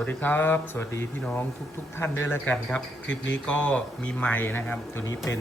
วัสดีครับ สวัสดีพี่น้องทุกทท่านด้วยแล้วกันครับ คลิปนี้ก็มีไม้นะครับ ตัวนี้เป็น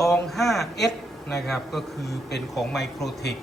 ตอง 5S นะครับ ก็คือเป็นของ Microtech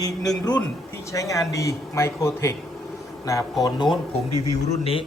อีกหนึ่งรุ่นที่ใช้งานดี Microtech นะครับก่อนโน้นผมรีวิวรุ่นนี้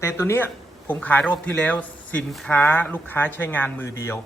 แต่ตัวเนี้ยผมขายรอบที่แล้วสินค้าลูกค้าใช้งานมือเดียว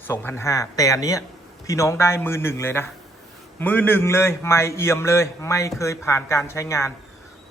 2,500 แต่อันเนี้ยพี่น้องได้มือหนึ่งเลยนะ มือหนึ่งเลย ไม่เอี่ยมเลย ไม่เคยผ่านการใช้งาน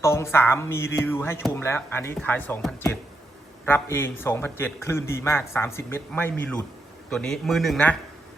ตองสามมีรีวิวให้ชมแล้ว อันนี้ขาย 2,007 รับเอง 2,007 คลื่นดีมาก 30 เมตร ไม่มีหลุด ตัวนี้มือหนึ่งนะ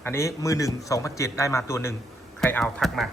อันนี้มือหนึ่ง2,007 ได้มาตัวหนึ่ง ใครเอาทักมา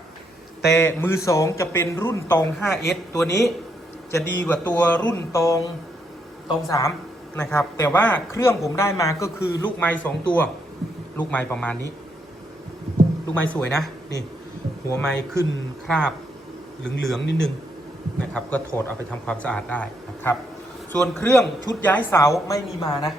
แต่มือสองจะเป็นรุ่นตอง 5S ตัวนี้จะดีกว่าตัวรุ่นตองตองสามนะครับ แต่ว่าเครื่องผมได้มาก็คือลูกไม้สองตัว ลูกไม้ประมาณนี้ ลูกไม้สวยนะ นี่ หัวไม้ขึ้นคราบเหลืองๆนิดนึง นะครับ ก็ถอดเอาไปทำความสะอาดได้นะครับ ส่วนเครื่องชุดย้ายเสาไม่มีมานะ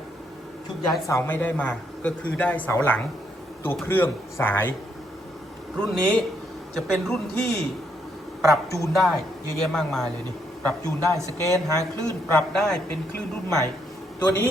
ชุดย้ายเสาไม่ได้มา ก็คือได้เสาหลังตัวเครื่องสาย รุ่นนี้จะเป็นรุ่นที่ปรับจูนได้เยอะแยะมากมายเลยนี่ปรับจูนได้สแกนหาคลื่นปรับได้เป็นคลื่นรุ่นใหม่ ตัวนี้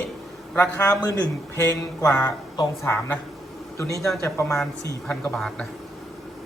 ราคามือหนึ่งเพลงกว่าตองสามนะ ตัวนี้น่าจะประมาณ 4,000กว่าบาทนะ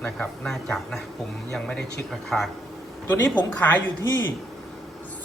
นะครับ น่าจับนะ ผมยังไม่ได้เช็คราคา ตัวนี้ผมขายอยู่ที่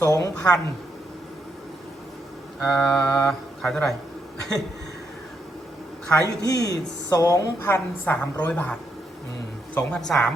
สองพันขายเท่าไหร่ ขายอยู่ที่สองพันสามร้อยบาทสองพันสาม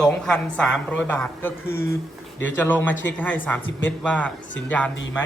สองพันสามร้อยบาทก็คือ เดี๋ยวจะลงมาเช็คให้30เมตรว่าสัญญาณดีไหม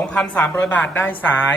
2,300บาทได้สาย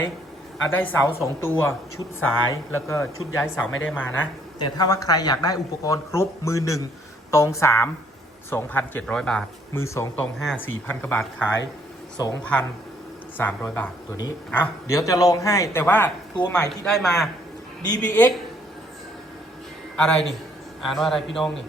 อะได้เสา2ตัวชุดสายแล้วก็ชุดย้ายเสาไม่ได้มานะ แต่ถ้าว่าใครอยากได้อุปกรณ์ครบมือหนึ่งตรง3 2,700 บาท มือ2ตรง5 4,000กว่าบาทขาย 2,300 บาทตัวนี้อะเดี๋ยวจะลองให้แต่ว่าตัวใหม่ที่ได้มา DBX อะไรนี่อ่านว่าอะไรพี่น้องนี่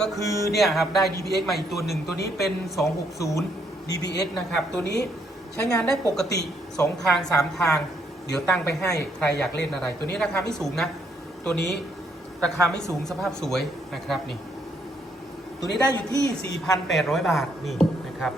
ก็คือเนี่ยครับได้ DBX มาอีกตัวหนึ่งตัวนี้เป็น 260 DBX นะครับตัวนี้ใช้งานได้ปกติ 2 ทาง 3 ทาง เดี๋ยวตั้งไปให้ใครอยากเล่นอะไร ตัวนี้ราคาไม่สูงนะ ตัวนี้ราคาไม่สูงสภาพสวยนะครับนี่ ตัวนี้ได้อยู่ที่ 4,800 บาทนี่นะครับ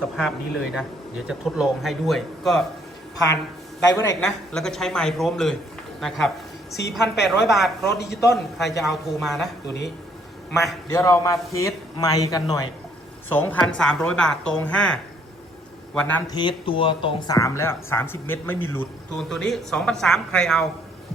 สภาพนี้เลยนะ เดี๋ยวจะทดลองให้ด้วย ก็ผ่านไดเวอร์เรกนะ แล้วก็ใช้ไมค์พร้อมเลยนะครับ 4,800 บาทรถดิจิตอลใครจะเอาโทรมานะ ตัวนี้ มา เดี๋ยวเรามาเทสไมค์กันหน่อย 2,300 บาทตรง 5 วันนั้นเทสตัวตรง 3 แล้ว 30 เม็ดไม่มีหลุด ตัวตัวนี้2,300ใครเอา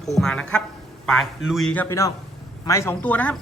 โทรมานะครับ ไปลุยครับพี่น้องไม้สองตัวนะครับ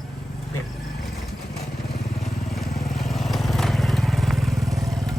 เนี่ย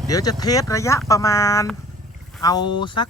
เดี๋ยวจะเทสระยะประมาณ เอาสัก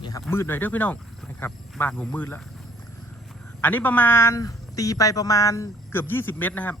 นี่ครับมืดหน่อยเด้อพี่น้องนะครับบ้านผมมืดแล้ว อันนี้ประมาณตีไปประมาณเกือบ 20 เมตรนะครับ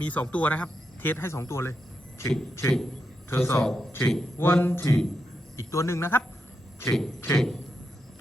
มี 2 ตัวนะครับ เทสให้ 2 ตัวเลยเช็คเช็คเธอสอบเช็ค one two อีกตัวหนึ่งนะครับเช็คเช็ค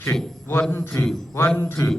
เช็ค one two one two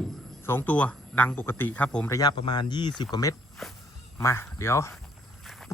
สองตัวดังปกติครับผมระยะประมาณ 20 กว่าเมตร มา เดี๋ยว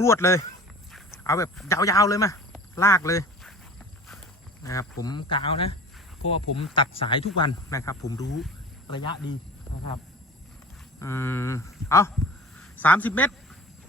รวดเลย เอาแบบยาวๆเลยมาลากเลยนะครับผมกาวนะเพราะว่าผมตัดสายทุกวันนะครับ ผมรู้ระยะดีนะครับอืมเอาสามสิบเมตร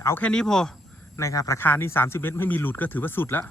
เอาแค่นี้พอนะครับราคานี้สามสิบเมตรไม่มีหลุดก็ถือว่าสุดแล้ว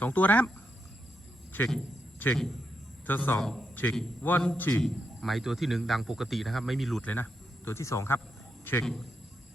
สองตัวนะครับเช็คเช็คทดสอบเช็ค one two ไม้ตัวที่หนึ่งดังปกตินะครับ ไม่มีหลุดเลยนะ ตัวที่สองครับ เช็ค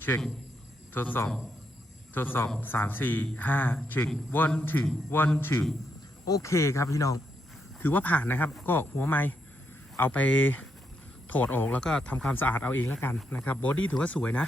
เช็คทดสอบ ทดสอบสามสี่ห้าเช็ค one two one two โอเคครับพี่น้อง ถือว่าผ่านนะครับ ก็หัวไม้เอาไปถอดออกแล้วก็ทำความสะอาดเอาเองแล้วกันนะครับบอดี้ถือว่าสวยนะ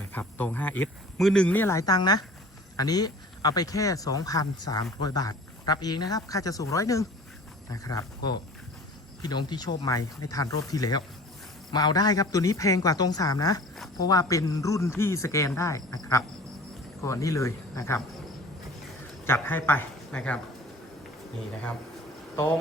นะครับตรง 5S มือหนึ่งเนี่ยหลายตังนะ อันนี้เอาไปแค่ 2,300 บาท รับเองนะครับ ค่าจะส่งร้อยหนึ่งนะครับ ก็พี่น้องที่ชอบไม้ไม่ทานรอบที่แล้วมาเอาได้ครับตัวนี้แพงกว่าตรง 3 นะ เพราะว่าเป็นรุ่นที่สแกนได้นะครับ ก็นี่เลยนะครับ จัดให้ไปนะครับ นี่นะครับ ตรง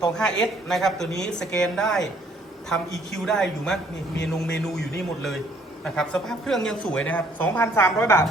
ตรง 5S นะครับ ตัวนี้สแกนได้ทำ EQ ได้อยู่มั้งนี่เมนูเมนูอยู่นี่หมดเลยนะครับ สภาพเครื่องยังสวยนะครับ 2,300 บาท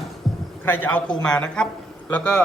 ใครจะเอาโทรมานะครับ แล้วก็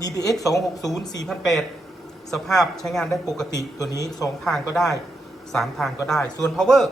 DBX 260 4,800 สภาพใช้งานได้ปกติตัวนี้ 2 ทางก็ได้ 3 ทางก็ได้ ส่วน power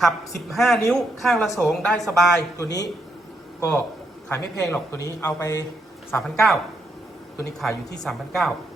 ขับ 15 นิ้วข้างละ 2 ได้สบายตัวนี้ก็ ขายไม่แพงหรอกตัวนี้เอาไป 3,900 ตัวนี้ขายอยู่ที่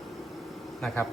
3,900 นะครับ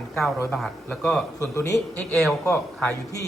3,900 บาท แล้วก็ส่วนตัวนี้ XL ก็ขายอยู่ที่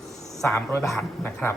3,300 บาทนะครับ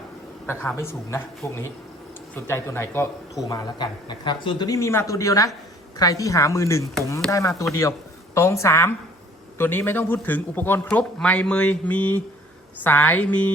ราคาไม่สูงนะ พวกนี้สนใจตัวไหนก็โทรมาแล้วกันนะครับ ส่วนตัวนี้มีมาตัวเดียวนะ ใครที่หามือหนึ่งผมได้มาตัวเดียว ตองสามตัวนี้ไม่ต้องพูดถึงอุปกรณ์ครบ ไมค์เมยมีสายมี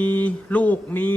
ลูกมี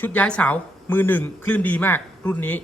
ชุดย้ายเสา มือหนึ่งคลื่นดีมากรุ่นนี้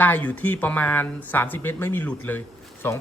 ได้อยู่ที่ประมาณ 30 เมตร ไม่มีหลุดเลย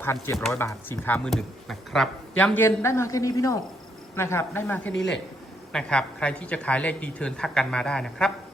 2,700 บาทสินค้ามือหนึ่งนะครับยามเย็นได้มาแค่นี้พี่น้องนะครับ ได้มาแค่นี้แหละนะครับ ใครที่จะขายเลขดีเทิร์นทักกันมาได้นะครับ